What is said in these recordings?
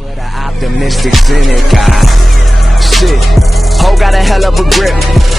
For the optimistic cynic, I shit. Ho got a hell of a grip.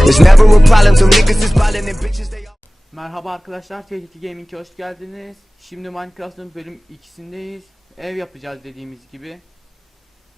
It's never a problem till niggas is ballin' and bitches they all. Merhaba arkadaşlar, Tehlike Gaming'e hoş geldiniz. Şimdi Minecraft'ın bölüm ikisindeyiz. Ev yapacağız dediğimiz gibi.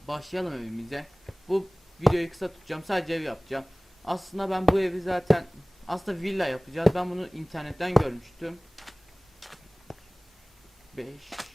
Başlayalım evimize. Bu videoyu kısa tutacağım, sadece ev yapacağım. Aslında ben bu evi zaten, aslında villa yapacağız. Ben bunu internetten görmüştüm. 5 6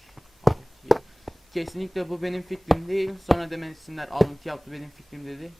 Kesinlikle bu benim fikrim değil. Sonra demesinler alıntı yaptı benim fikrim dedi.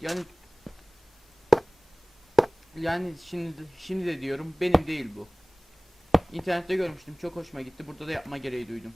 Yani yani şimdi şimdi de diyorum benim değil bu. İnternette görmüştüm çok hoşuma gitti. Burada da yapma gereği duydum.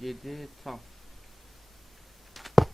Yedi, yedi tam.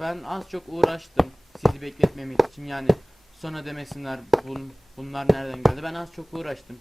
Ben az çok uğraştım sizi bekletmemek için. Yani sonra demesinler bun, bunlar nereden geldi. Ben az çok uğraştım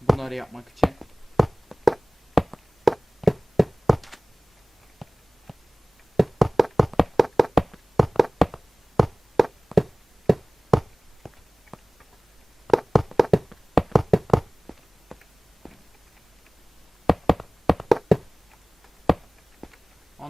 bunları yapmak için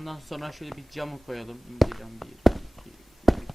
Ondan sonra şöyle bir camı koyalım. İnce cam 1, 2, 3.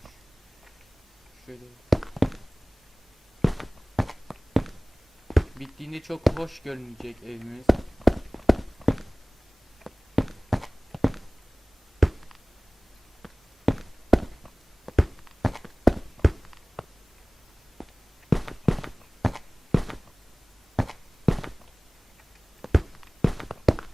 Şöyle. Bittiğinde çok hoş görünecek evimiz.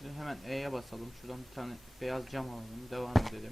Şimdi hemen E'ye basalım. Şuradan bir tane beyaz cam alalım. Devam edelim.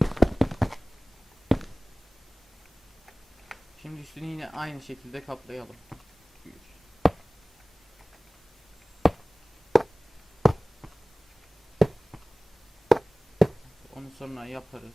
Şimdi üstünü yine aynı şekilde kaplayalım. Bir. Onu sonra yaparız.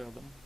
Koyalım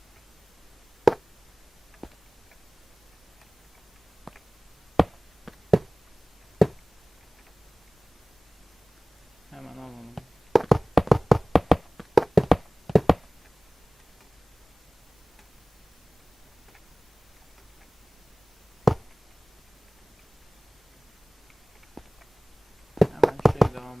devam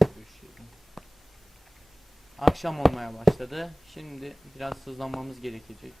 döşeyelim. Akşam olmaya başladı. Şimdi biraz hızlanmamız gerekecek.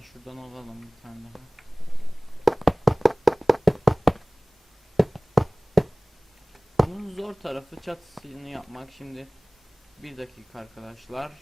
Şuradan alalım bir tane daha. Bunun zor tarafı çatısını yapmak şimdi. Bir dakika arkadaşlar.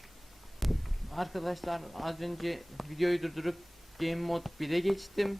Arkadaşlar az önce videoyu durdurup Game Mode 1'e geçtim.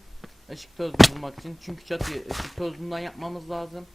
Işık tozu bulmak için. Çünkü çatıyı ışık tozundan yapmamız lazım.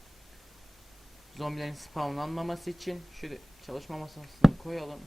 Zombilerin spawnlanmaması için. Şöyle çalışma masasını koyalım.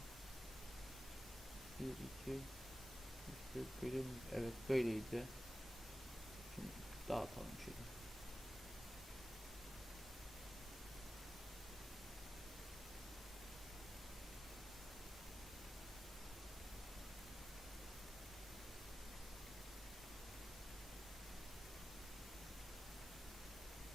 1, 2, 3, 4 böyle mi? Evet böyleydi. Şimdi dağıtalım şöyle.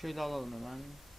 Şöyle alalım hemen.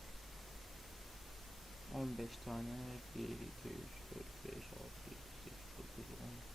15 tane 1 2 3 4 5 6 7 8 9 10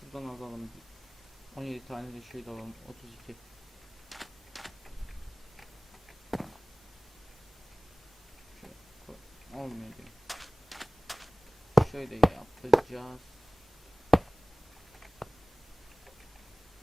Şuradan alalım. 17 tane de şöyle alalım. 32. Şöyle koy- Olmuyor diyor. Şöyle yapacağız.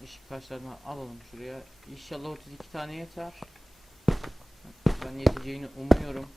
Işık taşlarını alalım şuraya. İnşallah 32 tane yeter. Ben yeteceğini umuyorum.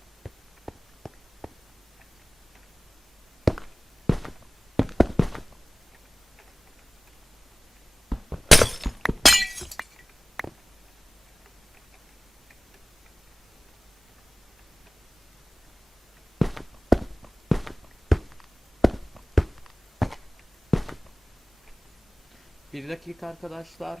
Bir dakika arkadaşlar.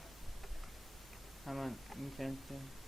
Hemen internette.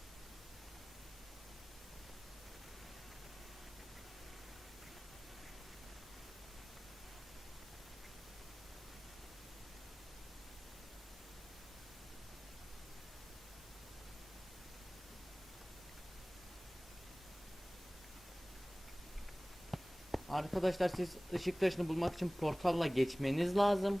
Arkadaşlar siz ışık taşını bulmak için portalla geçmeniz lazım.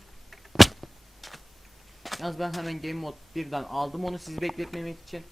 Yalnız ben hemen Game Mode 1'den aldım onu sizi bekletmemek için.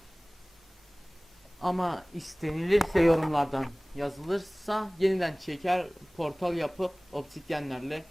Ama istenilirse yorumlardan yazılırsa yeniden çeker portal yapıp obsidyenlerle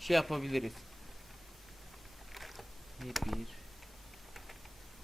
şey yapabiliriz. Ne bir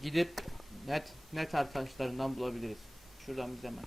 gidip net net taşlarından bulabiliriz. Şuradan biz hemen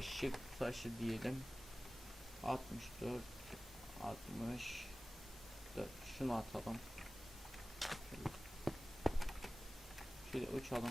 ışık taşı diyelim. 64 64 şunu atalım. Şöyle uçalım.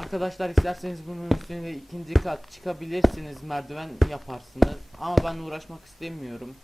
Arkadaşlar isterseniz bunun üstüne ikinci kat çıkabilirsiniz merdiven yaparsınız ama ben uğraşmak istemiyorum.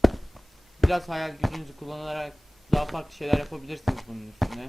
Biraz hayal gücünüzü kullanarak daha farklı şeyler yapabilirsiniz bunun üstüne.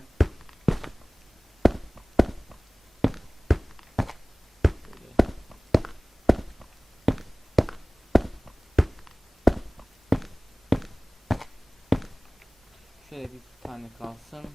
Şöyle. Şöyle bir tane kalsın.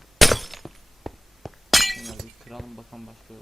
Şunları bir kıralım bakalım başka?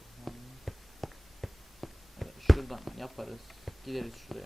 Evet, şuradan yaparız. Gideriz şuraya.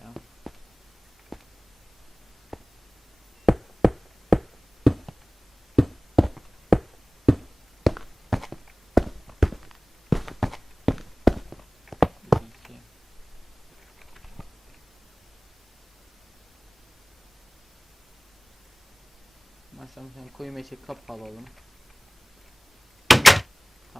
Yani koyu meşe kap alalım.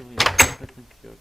Tamam açılıyor. Sıkıntı yok.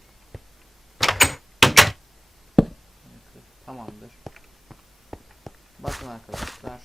Tamamdır. Bakın arkadaşlar.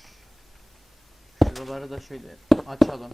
Şuraları da şöyle açalım.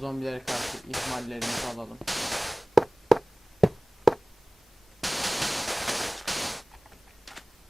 Zombilere karşı ihmallerimizi alalım.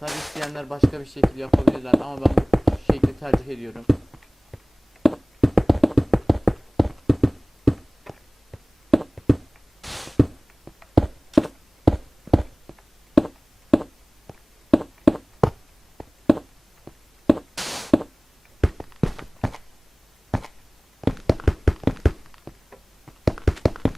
Tabi isteyenler başka bir şekil yapabilirler ama ben bu şekli tercih ediyorum.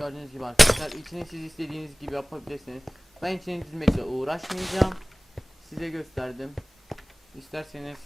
Gördüğünüz gibi arkadaşlar içini siz istediğiniz gibi yapabilirsiniz. Ben içini dizmekle uğraşmayacağım. Size gösterdim. İsterseniz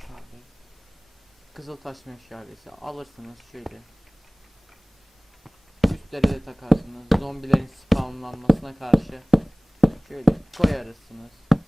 şöyle kızıl taş meşalesi alırsınız şöyle. Üstlere de takarsınız. Zombilerin spawnlanmasına karşı şöyle koyarsınız.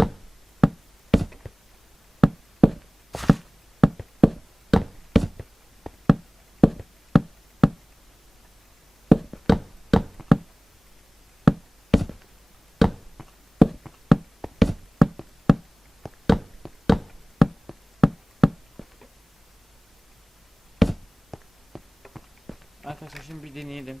Arkadaşlar şimdi bir deneyelim.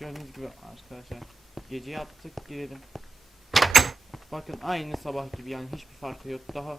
Gördüğünüz gibi arkadaşlar gece yaptık girelim. Bakın aynı sabah gibi yani hiçbir farkı yok daha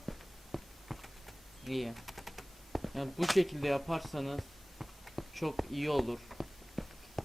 iyi. Yani bu şekilde yaparsanız çok iyi olur.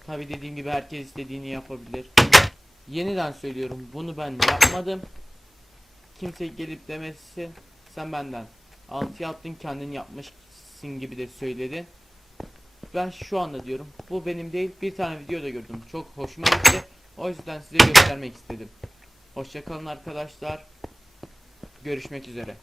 Tabi dediğim gibi herkes istediğini yapabilir. Yeniden söylüyorum bunu ben yapmadım. Kimse gelip demesin sen benden altı yaptın kendin yapmışsın gibi de söyledin. Ben şu anda diyorum bu benim değil bir tane videoda gördüm çok hoşuma gitti. O yüzden size göstermek istedim. Hoşçakalın arkadaşlar. Görüşmek üzere.